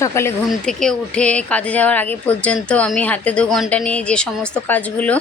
সকালে ঘুম থেকে উঠে কাজে যাওয়ার আগে পর্যন্ত আমি হাতে দু ঘণ্টা নিয়ে যে সমস্ত কাজগুলো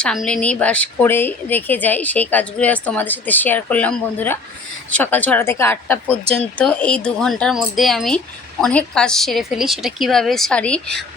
সামলে নিই বা করে রেখে যাই, সেই কাজগুলো আজ তোমাদের সাথে শেয়ার করলাম বন্ধুরা। সকাল ছটা থেকে আটটা পর্যন্ত এই দু ঘণ্টার মধ্যে আমি অনেক কাজ সেরে ফেলি। সেটা কীভাবে সারি?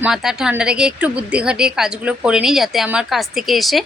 মাথা ঠান্ডা রেখে একটু বুদ্ধি খাটিয়ে কাজগুলো করে নিই যাতে আমার কাজ থেকে এসে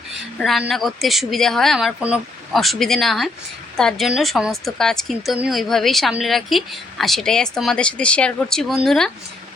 রান্না করতে সুবিধা হয়, আমার কোনো অসুবিধে না হয়। তার জন্য সমস্ত কাজ কিন্তু আমি ওইভাবেই সামলে রাখি। আর সেটাই আজ তোমাদের সাথে শেয়ার করছি বন্ধুরা।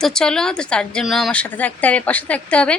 তো চলো, তো তার জন্য আমার সাথে থাকতে হবে, পাশে থাকতে হবে।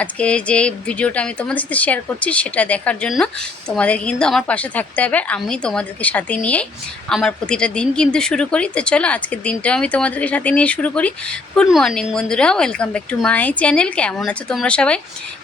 আজকে যে ভিডিওটা আমি তোমাদের সাথে শেয়ার করছি, সেটা দেখার জন্য তোমাদের কিন্তু আমার পাশে থাকতে হবে। আমি তোমাদেরকে সাথে নিয়েই আমার প্রতিটা দিন কিন্তু শুরু করি। তো চলো, আজকের দিনটাও আমি তোমাদেরকে সাথে নিয়ে শুরু করি। গুড মর্নিং বন্ধুরা welcome back to my channel কেমন আছো তোমরা সবাই?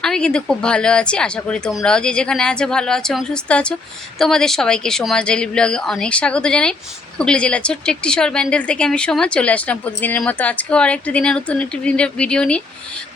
আমি কিন্তু খুব ভালো আছি। আশা করি তোমরাও যে যেখানে আছো, ভালো আছো এবং সুস্থ আছো। তোমাদের সবাইকে সমাজ ডেলি ব্লগে অনেক স্বাগত জানাই। হুগলি জেলার ছোট্ট একটি শহর ব্যান্ডেল থেকে আমি সময় চলে আসলাম প্রতিদিনের মতো। আজকেও আর একটি দিনের নতুন একটি ভিডিও- নিয়ে।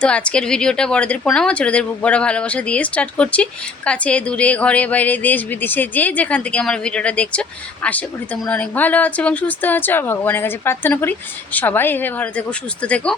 তো আজকের ভিডিওটা বড়দের প্রণাম, আর ছোটোদের বুক বড় ভালোবাসা দিয়ে স্টার্ট করছি। কাছে, দূরে, ঘরে, বাইরে, দেশ, বিদেশে যে যেখান থেকে আমার ভিডিওটা দেখছ, আশা করি তোমরা অনেক ভালো আছো এবং সুস্থ আছো। আর ভগবানের কাছে প্রার্থনা করি সবাই এভাবে ভালো থেকো, সুস্থ থেকো।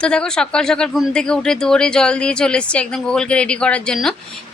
তো দেখো সকাল সকাল ঘুম থেকে উঠে দৌড়ে জল দিয়ে চলে এসেছি একদম গোগলকে রেডি করার জন্য।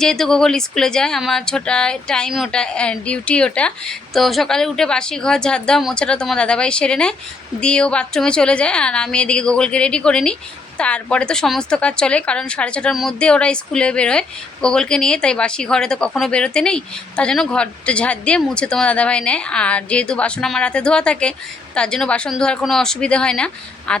যেহেতু গোগল স্কুলে যায়, আমার ছোটা টাইম ওটা ডিউটি ওটা। তো সকালে উঠে বাসি ঘর, ঝাড় দেওয়া, মোছাটা তোমার দাদাভাই সেরে নেয়। দিয়ে ও বাথরুমে চলে যায় আর আমি এদিকে গোগলকে রেডি করে নিই। তারপরে তো সমস্ত কাজ চলে, কারণ সাড়ে ছটার মধ্যে ওরা স্কুলে বেরোয় গোগলকে নিয়ে, তাই বাসি ঘরে তো কখনো বেরোতে নেই। তার জন্য ঘরটা ঝাড় দিয়ে মুছে তোমার দাদাভাই নেয়। আর যেহেতু বাসন আমার হাতে ধোয়া থাকে, তার জন্য বাসন ধোয়ার কোনো অসুবিধা হয় না। আর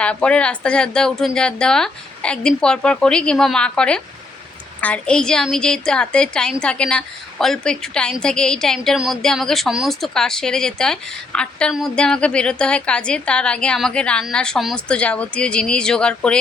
তারপরে রাস্তা ঝাড় দেওয়া, উঠোন ঝাড় দেওয়া একদিন পর পর করি কিংবা মা করে। আর এই যে আমি যেহেতু হাতে টাইম থাকে না অল্প একটু টাইম থাকে, এই টাইমটার মধ্যে আমাকে সমস্ত কাজ সেরে যেতে হয়। আটটার মধ্যে আমাকে বেরোতে হয় কাজে, তার আগে আমাকে রান্নার সমস্ত যাবতীয় জিনিস জোগাড় করে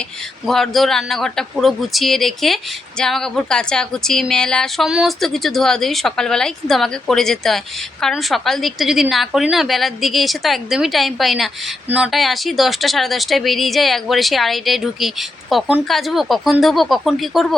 ঘরদোর, রান্নাঘরটা পুরো গুছিয়ে রেখে জামা কাপড় কাচা কুচি মেলা, সমস্ত কিছু ধোয়াধুয়ি সকালবেলায় কিন্তু আমাকে করে যেতে হয়। কারণ সকাল দিকটা যদি না করি না, বেলার দিকে এসে তো একদমই টাইম পাই না। নটায় আসি, দশটা, সাড়ে দশটায় বেরিয়ে যাই, একবারে সে আড়াইটায় ঢুকি। কখন কাচবো কখন ধোবো, কখন কি করব?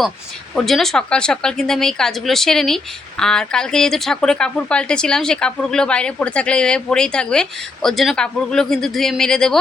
ওর জন্য সকাল সকাল কিন্তু আমি এই কাজগুলো সেরে নিই। আর কালকে যেহেতু ঠাকুরের কাপড় পাল্টেছিলাম সেই কাপড়গুলো বাইরে পড়ে থাকলে এভাবে পরেই থাকবে। ওর জন্য কাপড়গুলো কিন্তু ধুয়ে মেলে দেবো।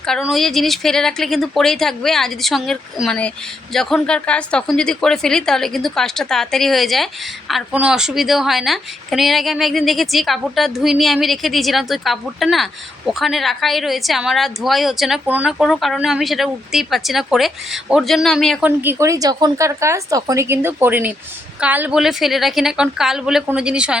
কারণ ওই যে জিনিস ফেলে রাখলে কিন্তু পড়েই থাকবে। আর যদি সঙ্গের মানে যখনকার কাজ, তখন যদি করে ফেলি, তাহলে কিন্তু কাজটা তাড়াতাড়ি হয়ে যায়। আর কোনো অসুবিধেও হয় না। কেন, এর আগে আমি একদিন দেখেছি, কাপড়টা ধুয়ে নিয়ে আমি রেখে দিয়েছিলাম। তো ওই কাপড়টা না, ওখানে রাখাই রয়েছে। আমার আর ধোয়াই হচ্ছে না। কোনো না কোনো কারণে আমি সেটা উঠতেই পারছি না করে। ওর জন্য আমি এখন কি করি, যখনকার কাজ, তখনই কিন্তু করে নিই। কাল বলে ফেলে রাখি না, কারণ কাল বলে কোনো জিনিস হয়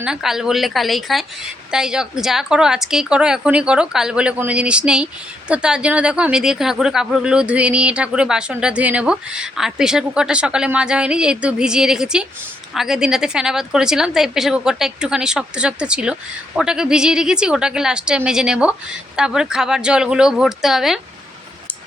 না, কাল বললে কালেই খায়। তাই য- করো আজকেই করো, এখনই করো, কাল বলে কোনো জিনিস নেই। তো তার জন্য দেখো আমি দিয়ে ঠাকুরের কাপড়গুলো ধুয়ে নিয়ে ঠাকুরের বাসনটা ধুয়ে নেব। আর প্রেশার কুকারটা সকালে মাজা হয়নি, যেহেতু ভিজিয়ে রেখেছি। আগের দিন রাতে ফেনাবাদ করেছিলাম, তাই প্রেশার কুকারটা একটুখানি শক্ত শক্ত ছিল। ওটাকে ভিজিয়ে রেখেছি, ওটাকে লাস্টে মেজে নেব। তারপরে খাবার জলগুলোও ভরতে হবে।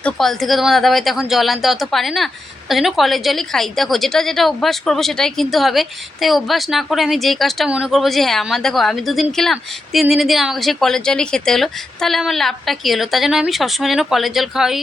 তো কল থেকে তোমার দাদাভাই তো এখন জল আনতে অত পারে না, তার জন্য কলের জলই খাই। দেখো, যেটা যেটা অভ্যাস করব সেটাই কিন্তু হবে। তাই অভ্যাস না করে আমি যেই কাজটা মনে করব যে হ্যাঁ আমার দেখো, আমি দুদিন খেলাম, তিন দিনের দিন আমাকে সেই কলের জলই খেতে হলো, তাহলে আমার লাভটা কী হলো? তার জন্য আমি সবসময় যেন কলের জল খাওয়াই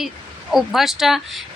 অভ্যাসটা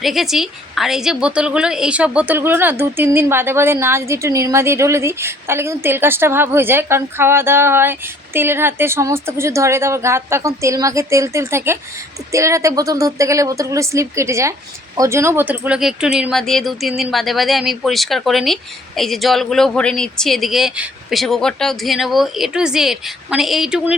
রেখেছি। আর এই যে বোতলগুলো, এই সব বোতলগুলো না দু তিন দিন বাদে বাদে না যদি একটু নির্মা দিয়ে ঢলে দিই, তাহলে কিন্তু তেল কাজটা ভাব হয়ে যায়। কারণ খাওয়া দাওয়া হয় তেলের হাতে সমস্ত কিছু ধরে, তারপর ঘাত পা এখন তেল মাখে, তেল তেল থাকে। তো তেলের হাতে বোতল ধরতে গেলে বোতলগুলো স্লিপ কেটে যায়। ওর জন্য বোতলগুলোকে একটু নির্মা দিয়ে দু, তিন দিন বাদে বাদে আমি পরিষ্কার করে নিই। এই যে জলগুলোও ভরে নিচ্ছি, এদিকে প্রেশার কুকারটাও ধুয়ে নেব এ টু জেড মানে এইটুকুনি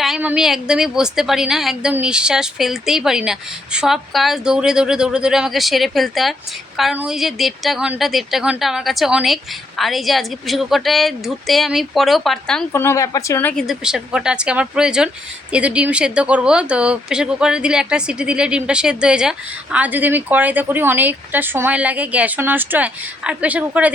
টাইম আমি একদমই বসতে পারি না, একদম নিঃশ্বাস ফেলতেই পারি না। সব কাজ দৌড়ে দৌড়ে দৌড়ে দৌড়ে আমাকে সেরে ফেলতে হয়। কারণ ওই যে দেড়টা ঘণ্টা দেড়টা ঘণ্টা আমার কাছে অনেক। আর এই যে আজকে প্রেশার কুকারটায় ধুতে আমি পরেও পারতাম, কোনো ব্যাপার ছিল না, কিন্তু প্রেশার কুকারটা আজকে আমার প্রয়োজন। যেহেতু ডিম সেদ্ধ করব, তো প্রেশার কুকারে দিলে একটা সিটি দিলে ডিমটা সেদ্ধ হয়ে যায়। আর যদি আমি কড়াইতে করি, অনেকটা সময় লাগে, গ্যাসও নষ্ট হয়। আর প্রেশার কুকারে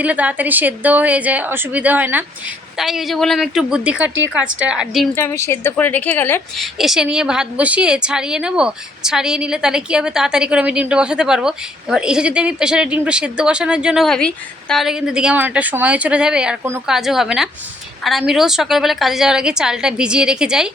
দিলে তাড়াতাড়ি সেদ্ধও হয়ে যায়, অসুবিধা হয় না। তাই ওই যে বললাম একটু বুদ্ধি খাটিয়ে কাজটা, আর ডিমটা আমি সেদ্ধ করে রেখে গেলে এসে নিয়ে ভাত বসিয়ে ছাড়িয়ে নেব। ছাড়িয়ে নিলে তাহলে কী হবে? তাড়াতাড়ি করে আমি ডিমটা বসাতে পারব। এবার এসে যদি আমি প্রেশারের ডিমটা সেদ্ধ বসানোর জন্য ভাবি, তাহলে কিন্তু দিকে আমার অনেকটা সময়ও চলে যাবে, আর কোনো কাজও হবে না। আর আমি রোজ সকালবেলা কাজে যাওয়ার আগে চালটা ভিজিয়ে রেখে যাই।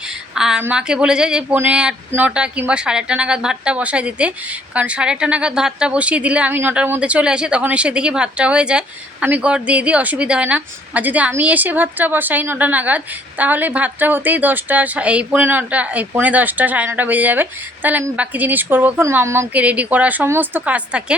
আর মাকে বলে যাই যে পৌনে আট, নটা কিংবা সাড়ে আটটা নাগাদ ভাতটা বসায় দিতে। কারণ সাড়ে আটটা নাগাদ ভাতটা বসিয়ে দিলে আমি নটার মধ্যে চলে আসি, তখন এসে দেখি ভাতটা হয়ে যায়। আমি গড় দিয়ে দিই, অসুবিধা হয় না। আর যদি আমি এসে ভাতটা বসাই নটা নাগাদ, তাহলে ভাতটা হতেই দশটা এই পৌনে নটা, এই পৌনে দশটা, সাড়ে নটা বেজে যাবে। তাহলে আমি বাকি জিনিস করব। এখন মাম্মামকে রেডি করা সমস্ত কাজ থাকে।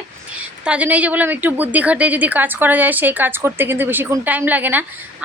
তার জন্য এই যে বললাম, একটু বুদ্ধি খাটে যদি কাজ করা যায়, সেই কাজ করতে কিন্তু বেশিক্ষণ টাইম লাগে না।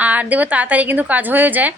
আর দেবো, তাড়াতাড়ি কিন্তু কাজ হয়ে যায়।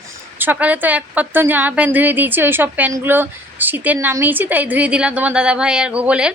সকালে তো এক পত্তন জামা প্যান্ট ধুয়ে দিয়েছি, ওই সব প্যান্টগুলো শীতের নামিয়েছি, তাই ধুয়ে দিলাম তোমার দাদা ভাই আর গোগলের।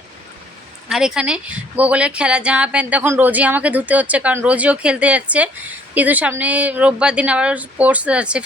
আর এখানে গোগলের খেলার জামা প্যান্ট তখন রোজই আমাকে ধুতে হচ্ছে, কারণ রোজিও খেলতে যাচ্ছে। কিন্তু সামনে রোববার দিন আবার স্পোর্টস আছে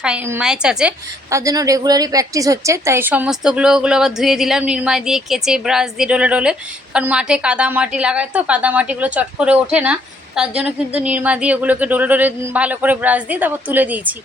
ম্যাচ আছে, তার জন্য রেগুলারই প্র্যাকটিস হচ্ছে। তাই সমস্তগুলো, ওগুলো আবার ধুয়ে দিলাম, নির্মায় দিয়ে কেচে ব্রাশ দিয়ে ডলে ডলে। কারণ মাঠে কাদা মাটি লাগায় তো, কাদা মাটিগুলো চট করে ওঠে না। তার জন্য কিন্তু নির্মা দিয়ে ওগুলোকে ডোলে ডোলে ভালো করে ব্রাশ দিয়ে তারপর তুলে দিয়েছি।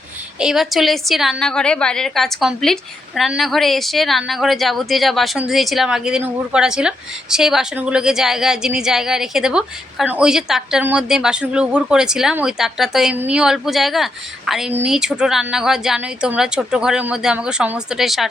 এইবার চলে এসেছি রান্নাঘরে, বাইরের কাজ কমপ্লিট রান্নাঘরে এসে রান্নাঘরে যাবতীয় যা বাসন ধুয়েছিলাম, আগের দিন উবুর করা ছিল, সেই বাসনগুলোকে জায়গায়, যিনি জায়গায় রেখে দেবো। কারণ ওই যে তাকটার মধ্যে বাসনগুলো উবুর করেছিলাম, ওই তাকটা তো এমনি অল্প জায়গা, আর এমনি ছোট রান্নাঘর, জানোই তোমরা ছোট্ট ঘরের মধ্যে আমাকে সমস্তটাই সার,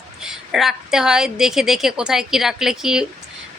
রাখতে হয়, দেখে দেখে কোথায় কি রাখলে কি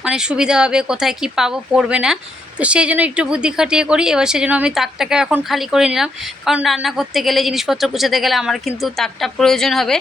মানে সুবিধা হবে, কোথায় কি পাবো, পড়বে না। তো সেই জন্য একটু বুদ্ধি খাটিয়ে করি, এবার সেই জন্য আমি তাকটাকে এখন খালি করে নিলাম। কারণ রান্না করতে গেলে, জিনিসপত্র গুছাতে গেলে আমার কিন্তু তাকটা প্রয়োজন হবে।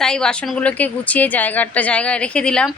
তাই বাসনগুলোকে গুছিয়ে জায়গাটা জায়গায় রেখে দিলাম।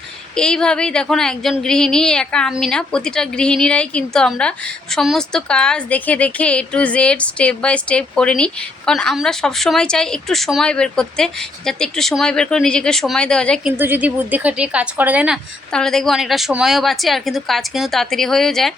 এইভাবেই দেখো না একজন গৃহিণী, একা আমি না, প্রতিটা গৃহিণীরাই কিন্তু আমরা সমস্ত কাজ দেখে দেখে A to Z step by step করে নিই। কারণ আমরা সব সময় চাই একটু সময় বের করতে, যাতে একটু সময় বের করে নিজেকে সময় দেওয়া যায়। কিন্তু যদি বুদ্ধি খাটিয়ে কাজ করা যায় না, তাহলে দেখব অনেকটা সময়ও বাঁচে আর কিন্তু কাজ কিন্তু তাড়াতাড়ি হয়েও যায়।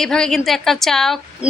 এইভাবে কিন্তু এক কাপ চা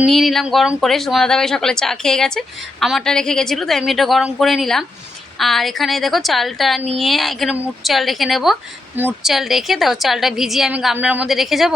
নিয়ে নিলাম গরম করে। দাদাভাই সকালে চা খেয়ে গেছে, আমারটা রেখে গেছিল, তাই আমি এটা গরম করে নিলাম। আর এখানে দেখো চালটা নিয়ে এখানে মুট চাল রেখে নেব। মুট চাল রেখে তাও চালটা ভিজিয়ে আমি গামলার মধ্যে রেখে যাব।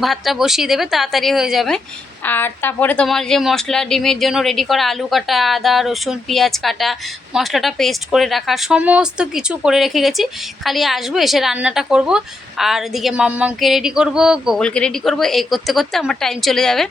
ভাতটা বসিয়ে দেবে, তাড়াতাড়ি হয়ে যাবে। আর তারপরে তোমার যে মশলা, ডিমের জন্য রেডি করা আলু কাটা, আদা, রসুন, পেঁয়াজ কাটা, মশলাটা পেস্ট করে রাখা, সমস্ত কিছু করে রেখে গেছি। খালি আসব, এসে রান্নাটা করব। আর এদিকে মাম্মামকে রেডি করব, গোগলকে রেডি করব। এই করতে করতে আমার টাইম চলে যাবে।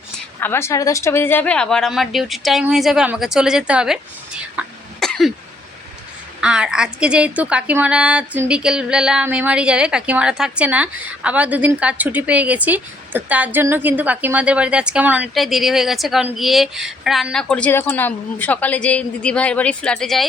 আবার সাড়ে দশটা বেজে যাবে, আবার আমার ডিউটির টাইম হয়ে যাবে, আমাকে চলে যেতে হবে। আর আজকে যেহেতু কাকিমারা বিকেলবেলা মেমারি যাবে, কাকিমারা থাকছে না, আবার দুদিন কাজ ছুটি পেয়ে গেছি, তো তার জন্য কিন্তু কাকিমাদের বাড়িতে আজকে আমার অনেকটাই দেরি হয়ে গেছে, কারণ গিয়ে রান্না করেছি। তখন সকালে যে দিদি ভাইয়ের বাড়ি ফ্ল্যাটে যাই,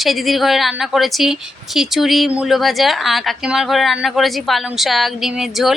সেই দিদির ঘরে রান্না করেছি খিচুড়ি, মূলো ভাজা, আর কাকিমার ঘরে রান্না করেছি পালং শাক, ডিমের ঝোল,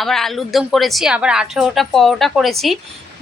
আবার আলুর দম করেছি, আবার আঠেরোটা পরোটা করেছি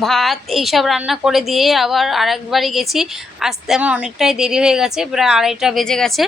ভাত এইসব রান্না করে দিয়ে আবার আরেকবারই গেছি। আসতে আমার অনেকটাই দেরি হয়ে গেছে, প্রায় আড়াইটা বেজে গেছে।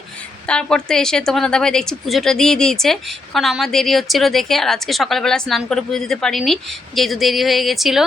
তারপর তো এসে তোমার দাদাভাই দেখছি পুজোটা দিয়ে দিয়েছে, কারণ আমার দেরি হচ্ছিল দেখে আর আজকে সকালবেলা স্নান করে পুজো দিতে পারিনি, যেহেতু দেরি হয়ে গেছিল।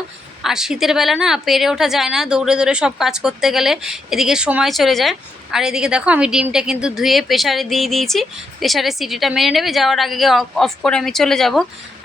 আর শীতের বেলা না পেরে ওঠা যায় না, দৌড়ে দৌড়ে সব কাজ করতে গেলে এদিকে সময় চলে যায়। আর এদিকে দেখো আমি ডিমটা কিন্তু ধুয়ে প্রেশারে দিয়ে দিয়েছি প্রেশারে সিটিটা মেরে নেবে, যাওয়ার আগে অফ করে আমি চলে যাব।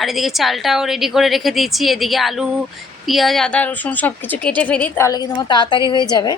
আর এদিকে চালটাও রেডি করে রেখে দিয়েছি, এদিকে আলু পেঁয়াজ, আদা, রসুন সব কিছু কেটে ফেলি, তাহলে কিন্তু আমার তাড়াতাড়ি হয়ে যাবে।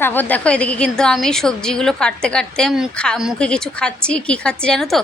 তারপর দেখো, এদিকে কিন্তু আমি সবজিগুলো কাটতে কাটতে মুখে কিছু খাচ্ছি। কি খাচ্ছি জানো তো?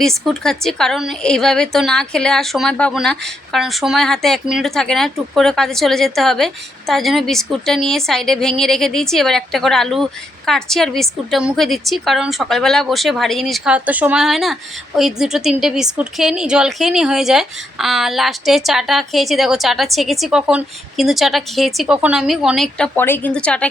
বিস্কুট খাচ্ছি। কারণ এইভাবে তো না খেলে আর সময় পাবো না। কারণ সময় হাতে এক মিনিটও থাকে না। টুক করে কাজে চলে যেতে হবে। তার জন্য বিস্কুটটা নিয়ে সাইডে ভেঙে রেখে দিয়েছি। এবার একটা করে আলু কাটছি আর বিস্কুটটা মুখে দিচ্ছি, কারণ সকালবেলা বসে ভারী জিনিস খাওয়ার তো সময় হয় না। ওই দুটো তিনটে বিস্কুট খেয়ে নিই জল খেয়ে নিই হয়ে যায়। আর লাস্টে চাটা খেয়েছি, দেখো চাটা ছেঁকেছি কখন? কিন্তু চাটা খেয়েছি কখন আমি? অনেকটা পরেই কিন্তু চাটা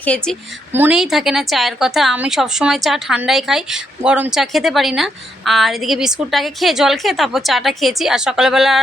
খেয়েছি। মনেই থাকে না চায়ের কথা, আমি সব সময় চা ঠান্ডাই খাই, গরম চা খেতে পারি না। আর এদিকে বিস্কুটটাকে খেয়ে, জল খেয়ে তারপর চাটা খেয়েছি। আর সকালবেলা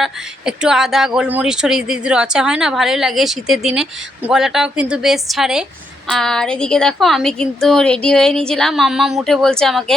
একটু আদা, গোলমরিচ ছড়িয়ে দিদি রচা হয় না, ভালোই লাগে শীতের দিনে। গলাটাও কিন্তু বেশ ছাড়ে। আর এদিকে দেখো, আমি কিন্তু রেডি হয়ে নিয়েছিলাম। মাম্মা উঠে বলছে আমাকে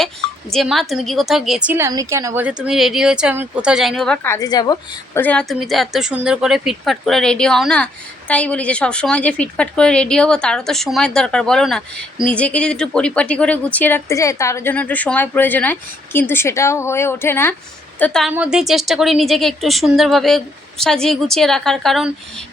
যে, মা, তুমি কি কোথাও গেছিলে? আমি কেন? বলছে, তুমি রেডি হয়েছো, আমি কোথাও যাইনি বাবা, কাজে যাব। বলছে, না, তুমি তো এত সুন্দর করে ফিটফাট করে রেডি হও না। তাই বলি যে, সব সময় যে ফিটফাট করে রেডি হব, তারও তো সময়ের দরকার, বলো না। নিজেকে যদি একটু পরিপাটি করে গুছিয়ে রাখতে যায় তার জন্য একটু সময় প্রয়োজন হয়, কিন্তু সেটাও হয়ে ওঠে না। তো তার মধ্যেই চেষ্টা করি নিজেকে একটু সুন্দরভাবে সাজিয়ে গুছিয়ে রাখার কারণ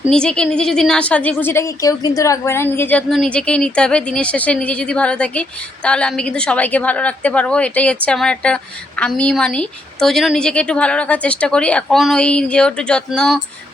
নিজেকে নিজে যদি না সাজিয়ে গুছিয়ে রাখি, কেউ কিন্তু রাখবে না। নিজের যত্ন নিজেকেই নিতে হবে। দিনের শেষে নিজে যদি ভালো থাকি, তাহলে আমি কিন্তু সবাইকে ভালো রাখতে পারব। এটাই হচ্ছে আমার একটা, আমি মানি। তো ওই জন্য নিজেকে একটু ভালো রাখার চেষ্টা করি। এখন ওই যেহেতু যত্ন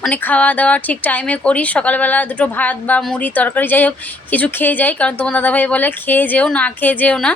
মানে খাওয়া দাওয়া ঠিক টাইমে করি। সকালবেলা দুটো ভাত বা মুড়ি, তরকারি যাই হোক, কিছু খেয়ে যাই। কারণ তোমার দাদাভাই বলে, খেয়ে যেও না, খেয়ে যেও না।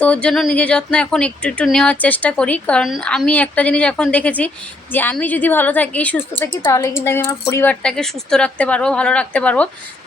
তো ওর জন্য নিজের যত্ন এখন একটু একটু নেওয়ার চেষ্টা করি, কারণ আমি একটা জিনিস এখন দেখেছি যে আমি যদি ভালো থাকি, সুস্থ থাকি, তাহলে কিন্তু আমি আমার পরিবারটাকে সুস্থ রাখতে পারব, ভালো রাখতে পারব।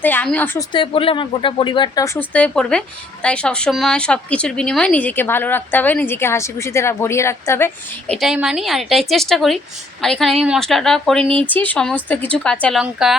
তাই আমি অসুস্থ হয়ে পড়লে আমার গোটা পরিবারটা অসুস্থ হয়ে পড়বে। তাই সবসময় সব কিছুর বিনিময়ে নিজেকে ভালো রাখতে হবে, নিজেকে হাসি খুশিতে ভরিয়ে রাখতে হবে, এটাই মানি আর এটাই চেষ্টা করি। আর এখানে আমি মশলাটা করে নিয়েছি, সমস্ত কিছু কাঁচা লঙ্কা,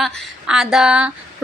আদা,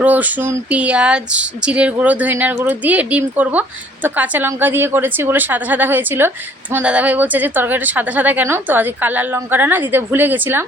রসুন, পেঁয়াজ, জিরের গুঁড়ো, ধনিয়ার গুঁড়ো দিয়ে ডিম করব। তো কাঁচা লঙ্কা দিয়ে করেছি বলে সাদা সাদা হয়েছিল। তোমার দাদাভাই বলছে যে, তরকারিটা সাদা সাদা কেন? তো আজকে কালার লঙ্কাটা না দিতে ভুলে গেছিলাম।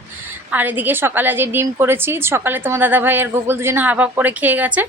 আর এদিকে সকালে আজকে ডিম করেছি। সকালে তোমার দাদাভাই আর গোকুল দুজনে হাফ হাফ করে খেয়ে গেছে।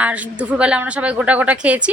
আর দুপুরবেলা আমরা সবাই গোটা গোটা খেয়েছি।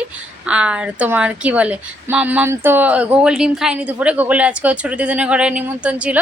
আর তোমার কি বলে, মাম্মাম তো গোগল ডিম খায়নি দুপুরে। গোগলে আজকে ছোটো দিদিনের ঘরে নিমন্ত্রণ ছিল।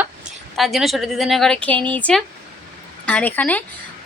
তার জন্য ছোটো দিদিনের ঘরে খেয়ে নিয়েছে। আর এখানে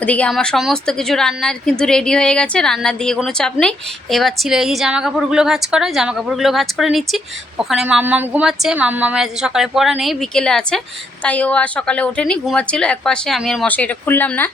ওদিকে আমার সমস্ত কিছু রান্নার কিন্তু রেডি হয়ে গেছে, রান্নার দিকে কোনো চাপ নেই। এবার ছিল এই যে জামা কাপড়গুলো ভাঁজ করা জামা কাপড়গুলো ভাঁজ করে নিচ্ছি। ওখানে মাম্মাম ঘুমাচ্ছে, মাম্মামের আজ সকালে পড়া নেই, বিকেলে আছে। তাই ও আর সকালে ওঠেনি, ঘুমাচ্ছিল। এক পাশে আমি আর মশাইটা খুললাম না।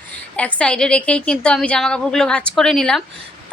এক সাইডে রেখেই কিন্তু আমি জামা কাপড়গুলো ভাঁজ করে নিলাম।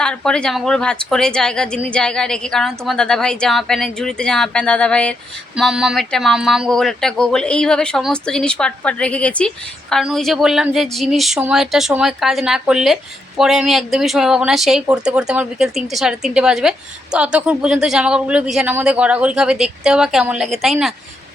তারপরে জামা কাপড় ভাঁজ করে জায়গা যিনি জায়গায় রেখে, কারণ তোমার দাদাভাই জামা প্যান্টের ঝুড়িতে জামা প্যান্ট, দাদাভাইয়ের মাম্মামেরটা, মাম্মাম গোগলেরটা গোগল, এইভাবে সমস্ত জিনিস পাট পাট রেখে গেছি। কারণ ওই যে বললাম যে জিনিস সময়টা সময় কাজ না করলে পরে আমি একদমই সময় পাবো না। সেই করতে করতে আমার বিকেল তিনটে, সাড়ে তিনটে বাজবে। তো অতক্ষণ পর্যন্ত জামা কাপড়গুলো বিছানার মধ্যে গড়াগড়ি খাবে দেখতেও বা কেমন লাগে, তাই না?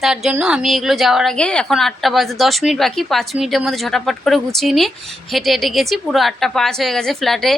তার জন্য আমি এগুলো যাওয়ার আগে এখন আটটা বাজে, দশ মিনিট বাকি, পাঁচ মিনিটের মধ্যে ঝটাপট করে গুছিয়ে নিয়ে হেঁটে হেঁটে গেছি। পুরো আটটা পাঁচ হয়ে গেছে ফ্ল্যাটে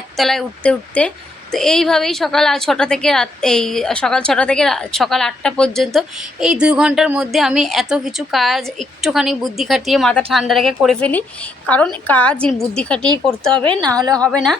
একতলায় উঠতে উঠতে। তো এইভাবেই সকাল ছটা থেকে রাত এই সকাল ছটা থেকে সকাল আটটা পর্যন্ত এই দুই ঘণ্টার মধ্যে আমি এত কিছু কাজ একটুখানি বুদ্ধি খাটিয়ে মাথা ঠান্ডা রেখে করে ফেলি। কারণ কাজ বুদ্ধি খাটিয়ে করতে হবে, না হলে হবে না।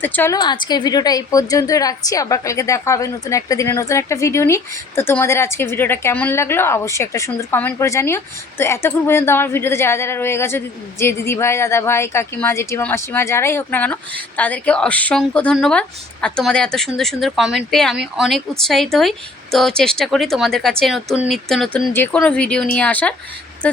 তো চলো, আজকের ভিডিওটা এই পর্যন্তই রাখছি। আবার কালকে দেখা হবে নতুন একটা দিনে নতুন একটা ভিডিও নিয়ে। তো তোমাদের আজকের ভিডিওটা কেমন লাগল? অবশ্যই একটা সুন্দর কমেন্ট করে জানিও। তো এতক্ষণ পর্যন্ত আমার ভিডিওতে যারা যারা রয়ে গেছে, যে দিদি ভাই দাদা ভাই কাকিমা, জেঠিমা, মাসিমা, যারাই হোক না কেন, তাদেরকে অসংখ্য ধন্যবাদ। আর তোমাদের এত সুন্দর সুন্দর কমেন্ট পেয়ে আমি অনেক উৎসাহিত হই। তো চেষ্টা করি তোমাদের কাছে নতুন, নিত্য নতুন যে কোনো ভিডিও নিয়ে আসার। তো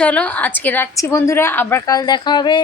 চলো, আজকে রাখছি বন্ধুরা। আবার কাল দেখা হবে।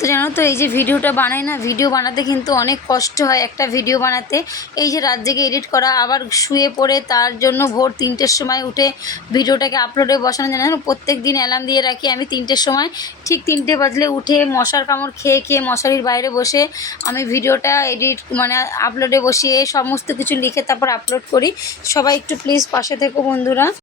তো জানো তো, এই যে ভিডিওটা বানাই না, ভিডিও বানাতে কিন্তু অনেক কষ্ট হয় একটা ভিডিও বানাতে। এই যে রাত জেগে এডিট করা, আবার শুয়ে পড়ে, তার জন্য ভোর তিনটের সময় উঠে ভিডিওটাকে আপলোডে বসানো যায়। না প্রত্যেক দিন অ্যালার্ম দিয়ে রাখি আমি তিনটের সময়। ঠিক তিনটে বাজলে উঠে মশার কামড় খেয়ে খেয়ে মশারির বাইরে বসে আমি ভিডিওটা এডিট মানে আপলোডে বসিয়ে সমস্ত কিছু লিখে তারপর আপলোড করি। সবাই একটু প্লিজ পাশে থেকো বন্ধুরা।